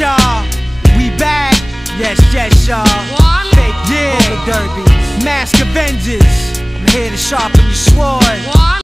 y'all. We back. Yes, yes, y'all. What? Fake yeah. Derby. Mask Avengers. I'm here to sharpen your sword. One.